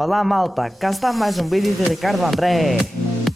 Olá malta, cá está mais um vídeo de Ricardo André.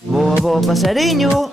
Boa, boa passarinho!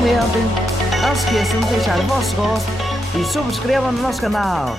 Comentem, não esqueçam de deixar o vosso gosto e subscrevam no nosso canal.